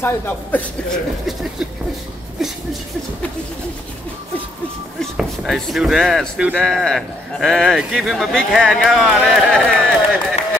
tired now. Hey, still there, still there. Hey, give him a big hand, Go on. Hey.